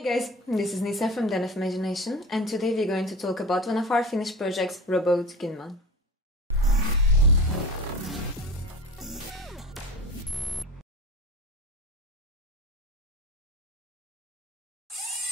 Hey guys, this is Nisa from Den of Imagination and today we're going to talk about one of our finished projects, Roboute Guilliman.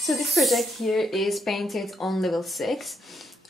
So this project here is painted on level 6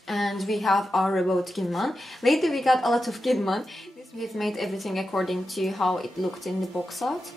and we have our Roboute Guilliman. Lately we got a lot of Guilliman. We've made everything according to how it looked in the box art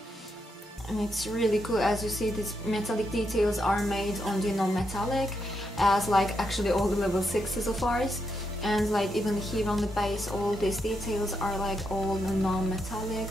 and it's really cool as you see these metallic details are made on the non-metallic as like actually all the level 6s of ours. And like even here on the base all these details are like all non-metallic.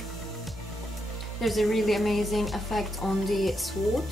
There's a really amazing effect on the sword.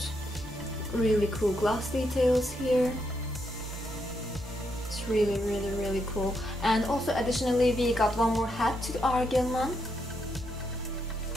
Really cool glass details here. It's really really really cool. And also additionally we got one more hat to our Guilliman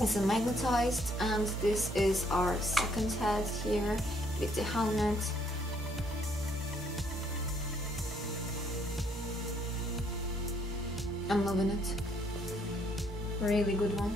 is magnetized and this is our second head here with the helmet. I'm loving it. Really good one.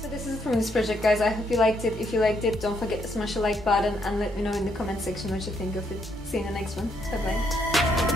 So this is from this project guys. I hope you liked it. If you liked it don't forget to smash the like button and let me know in the comment section what you think of it. See you in the next one. Bye bye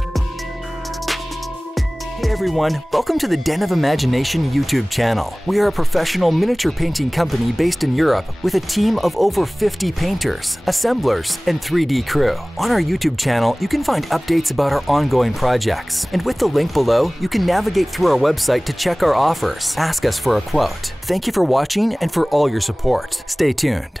everyone, welcome to the Den of Imagination YouTube channel. We are a professional miniature painting company based in Europe with a team of over 50 painters, assemblers, and 3D crew. On our YouTube channel, you can find updates about our ongoing projects. And with the link below, you can navigate through our website to check our offers, ask us for a quote. Thank you for watching and for all your support. Stay tuned.